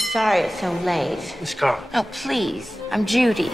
sorry it's so late. Miss Garland, Oh, please. I'm Judy.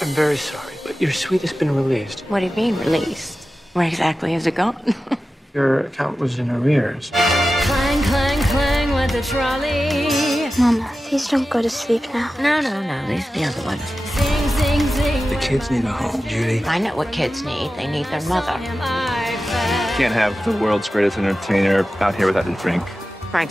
I'm very sorry, but your suite has been released. What do you mean, released? Where exactly is it gone? Your account was in arrears. Clang, clang, clang with the trolley. Mama, please don't go to sleep now. no, no, no. These the other ones. Sing, sing, sing. The kids need a home, Judy. I know what kids need. They need their mother. Am I fat? Can't have the world's greatest entertainer out here without a drink. Frank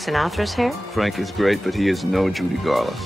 Sinatra's here? Frank is great, but he is no Judy Garland.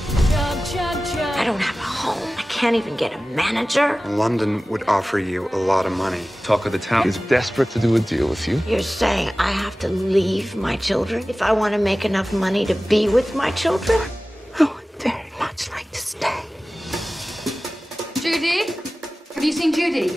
I don't have a home. I can't even get a manager. London would offer you a lot of money. Talk of the town is desperate to do a deal with you. You're saying I have to leave my children if I want to make enough money to be with my children? I would very much like to stay. Judy? Have you seen Judy?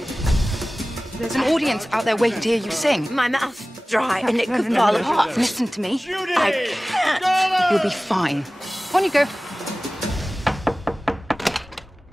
There's an audience out there waiting to hear you sing. My mouth's dry and it could fall apart. Listen to me. I can't. You'll be fine. On you go.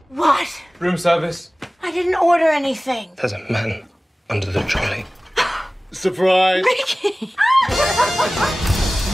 What? Room service. I didn't order anything. There's a man under the trolley. Surprise.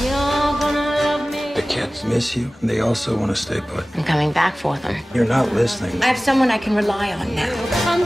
You're gonna love me. The kids miss you, and they also want to stay put. I'm coming back for them. You're not listening. I have someone I can rely on now. I'm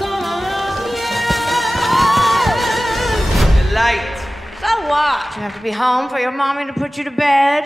what? You have to be home for your mommy to put you to bed?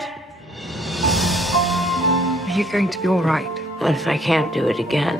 Are you going to be all right? What if I can't do it again?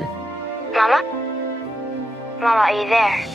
Mama? Mama, are you there?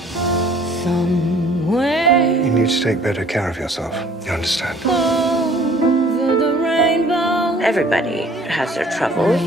Somewhere You need to take better care of yourself. You understand? over the rainbow. Everybody has their troubles,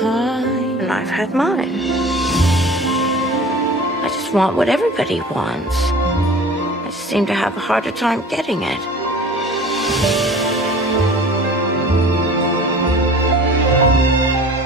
High. and I've had mine. I just want what everybody wants. I seem to have a harder time getting it.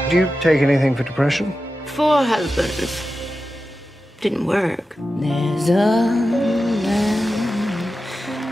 Do you take anything for depression? Four husbands. Didn't work. There's a land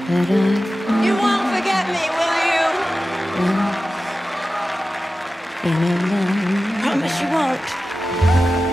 that I You won't forget me, will you? in. Promise you won't.